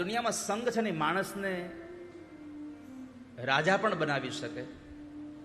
દુનિયામાં સંગ છે ને માણસને રાજા પણ બનાવી શકે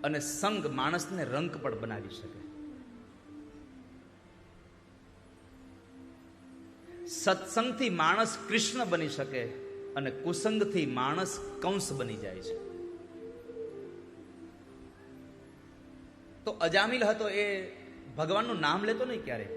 અને સંઘ માણસને રંક પણ બનાવી શકે. સત્સંગથી માણસ કૃષ્ણ બની શકે અને કુસંગથી માણસ કંસ બની જાય છે. તો અજામિલ હતો એ ભગવાનનું નામ લેતો નહીં ક્યારે?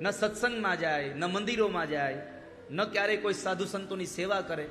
ન સત્સંગમાં જાય, ન મંદિરોમાં જાય ન ક્યારેય કોઈ સાધુ સંતોની સેવા કરે.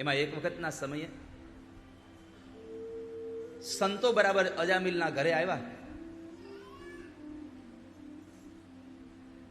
એમાં એક વખતના સમયે સંતો બરાબર અજામિલના ઘરે આવ્યા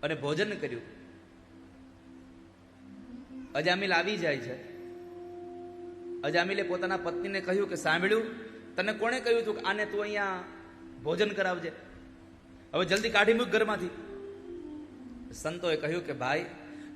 અને ભોજન કર્યું. અજામિલ આવી જાય છે. અજામિલે પોતાના પત્નીને કહ્યું કે, સાંભળ્યું, તને કોણે કહ્યું હતું કે આને તું અહીંયા ભોજન કરાવજે? હવે જલ્દી કાઢી મૂક ઘરમાંથી. સંતોએ કહ્યું કે, ભાઈ,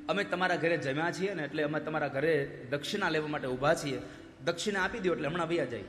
અમે તમારા ઘરે જમ્યા છીએ ને એટલે અમે તમારા ઘરે દક્ષિણા લેવા માટે ઊભા છીએ. દક્ષિણા આપી દો એટલે હમણાં વૈયા જાય.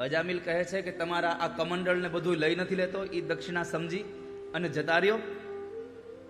અજામિલ કહે છે કે, તમારા આ કમંડળને બધું લઈ નથી લેતો એ દક્ષિણા સમજી અને જતા રહ્યો.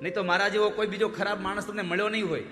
નહીં તો મારા જેવો કોઈ બીજો ખરાબ માણસ તમને મળ્યો નહીં હોય.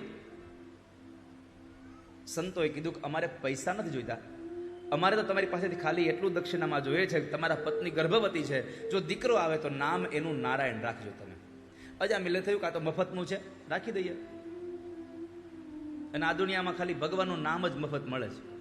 સંતોએ કીધું કે, અમારે પૈસા નથી જોઈતા. અમારે તો તમારી પાસેથી ખાલી એટલું દક્ષિણામાં જોઈએ છે કે તમારા પત્ની ગર્ભવતી છે. જો દીકરો આવે તો નામ એનું નારાયણ રાખજો તમે. અજામિલે થયું કે તો મફતનું છે. રાખી દઈએ. અને આ દુનિયામાં ખાલી ભગવાનનું નામ જ મફત મળે છે.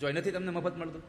જોઈ નથી તમને મફત મળતું?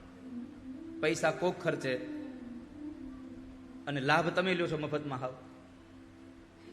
પૈસા કોક ખર્ચે અને લાભ તમે લ્યો છો મફતમાં હાવ.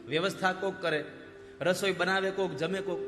વ્યવસ્થા કોક કરે, રસોઈ બનાવે કોક, જમે કોક.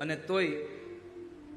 અને તોય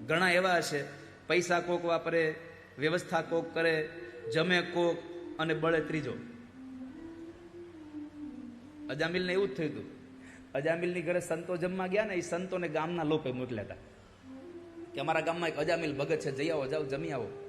ઘણા એવા હશે, પૈસા કોક વાપરે, વ્યવસ્થા કોક કરે જમે કોક અને બળે ત્રીજો. અજામિલને એવું જ થયું હતું. અજામિલની ઘરે સંતો જમવા ગયા ને એ સંતોને ગામના લોકો મોકલ્યા હતા કે અમારા ગામમાં એક અજામિલ ભગત છે, જઈ આવો, જાઓ, જમી આવો.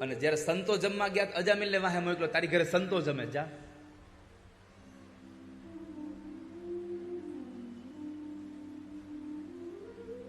અને જ્યારે સંતો જમવા ગયા અજામિલને વાહે મોકલો તારી ઘરે સંતો જમે, જા.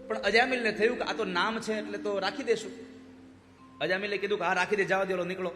પણ અજામિલને થયું કે આ તો નામ છે, એટલે તો રાખી દેશું. અજામિલે કીધું કે આ રાખી દે, જવા દેલો નીકળો.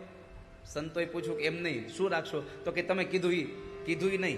સંતોએ પૂછ્યું કે, એમ નહીં, શું રાખશો? તો કે, તમે કીધું એ કીધું એ નહીં.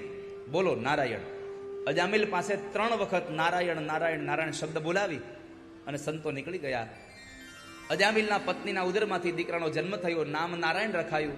બોલો, નારાયણ. અજામિલ પાસે ત્રણ વખત નારાયણ નારાયણ નારાયણ શબ્દ બોલાવી અને સંતો નીકળી ગયા. અજામિલના પત્નીના ઉદરમાંથી દીકરાનો જન્મ થયો, નામ નારાયણ રખાયું.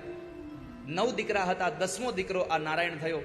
નવ દીકરા હતા, દસમો દીકરો આ નારાયણ થયો.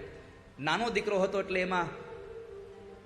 નાનો દીકરો હતો એટલે એમાં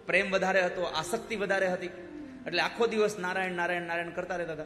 પ્રેમ વધારે હતો, આસક્તિ વધારે હતી. એટલે આખો દિવસ નારાયણ નારાયણ નારાયણ કરતા રહેતા હતા.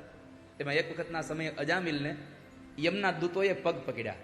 એમાં એક વખતના સમયે અજામિલને યમના દૂતોએ પગ પકડ્યા.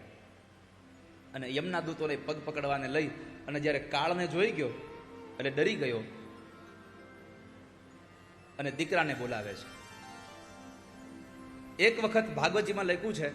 અને યમના દૂતોને પગ પકડવાને લઈ અને જ્યારે કાળને જોઈ ગયો, એટલે ડરી ગયો અને દીકરાને બોલાવે છે. એક વખત ભાગવતજીમાં લખ્યું છે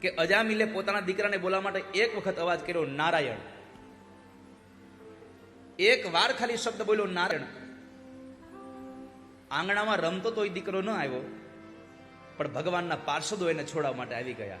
કે અજામિલે પોતાના દીકરાને બોલાવવા માટે એક વખત અવાજ કર્યો, નારાયણ. એક વાર ખાલી શબ્દ બોલ્યો, નારાયણ. આંગણામાં રમતો તો એ દીકરો ન આવ્યો. પણ ભગવાનના પાર્ષદો એને છોડાવવા માટે આવી ગયા.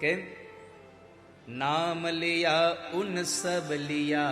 કેમ? નામ લિયા, ઉન સબ લિયા,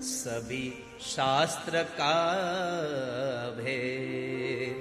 સભી શાસ્ત્ર કા ભેદ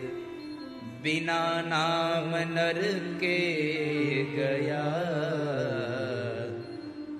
બિના નામ નર કે ગયા,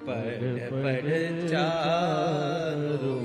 પડ પડ ચારો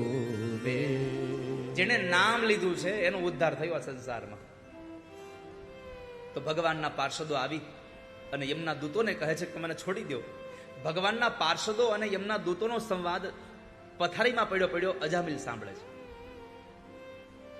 જેણે નામ લીધું છે, એનો ઉદ્ધાર થયો સંસારમાં. તો ભગવાનના પાર્ષદો આવી અને યમના દૂતોને કહે છે કે મને છોડી દો ભગવાનના પાર્ષદો અને યમના દૂતોનો સંવાદ પથારીમાં પડ્યો પડ્યો, અજામિલ સાંભળે છે.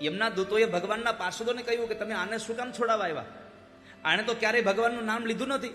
યમના દૂતોએ ભગવાનના પાર્ષદોને કહ્યું કે તમે આને શું કામ છોડાવવા આવ્યા? આણે તો ક્યારેય ભગવાનનું નામ લીધું નથી.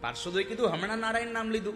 પાર્ષદોએ કીધું, હમણાં નારાયણ નામ લીધું.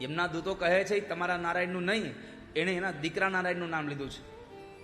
એમના દૂતો કહે છે તમારા નારાયણનું નહીં, એણે એના દીકરા નારાયણનું નામ લીધું છે.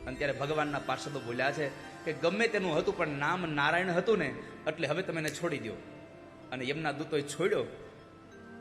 અને ત્યારે ભગવાનના પાર્ષદો બોલ્યા છે કે ગમે તેનું હતું, પણ નામ નારાયણ હતું ને, એટલે હવે તમે એને છોડી દો અને એમના દૂતોએ છોડ્યો.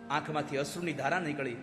આંખમાંથી અશ્રુની ધારા નીકળી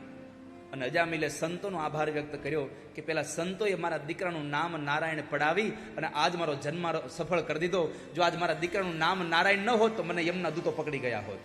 અને અજામિલે સંતોનો આભાર વ્યક્ત કર્યો કે પેલા સંતોએ મારા દીકરાનું નામ નારાયણ પડાવી અને આજ મારો જન્મ સફળ કરી દીધો. જો આજ મારા દીકરાનું નામ નારાયણ ન હોત, તો મને યમના દૂતો પકડી ગયા હોત.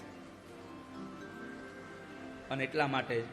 અને એટલા માટે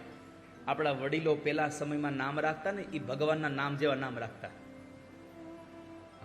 આપણા વડીલો પેલા સમયમાં નામ રાખતા ને એ ભગવાનના નામ જેવા નામ રાખતા.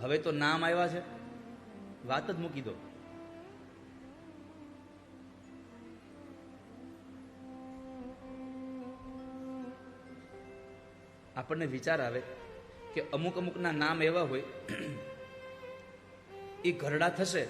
હવે તો નામ આવ્યા છે. વાત જ મૂકી દો. આપણને વિચાર આવે કે અમુક અમુકના નામ એવા હોય, એ ઘરડા થશે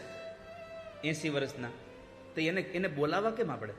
એસી વર્ષના, તો એને એને બોલાવવા કેમ આપણે?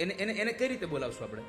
એને એને એને કઈ રીતે બોલાવશું આપણે?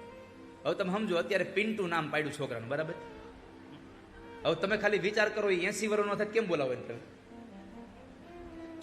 હવે તમે સમજો, અત્યારે પિન્ટુ નામ પાડ્યું છોકરાનું, બરાબર? હવે તમે ખાલી વિચાર કરો એસી વર્ષનો થાય, કેમ બોલાવો તમે?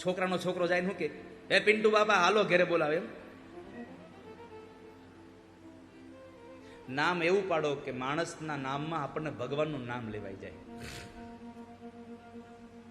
છોકરાનો છોકરો જાય શું કે, હે પિન્ટુ બાબા હાલો ઘેરે બોલાવે એમ. નામ એવું પાડો કે માણસના નામમાં આપણને ભગવાનનું નામ લેવાઈ જાય.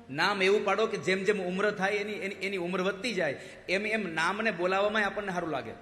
નામ એવું પાડો કે જેમ જેમ ઉમ્ર થાય એની એની એની ઉંમર વધતી જાય, એમ એમ નામને બોલાવવામાં આપણને સારું લાગે.